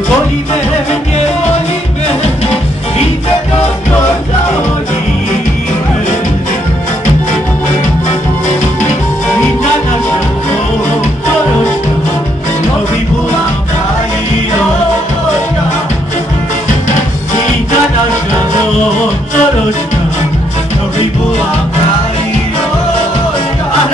Mongolia.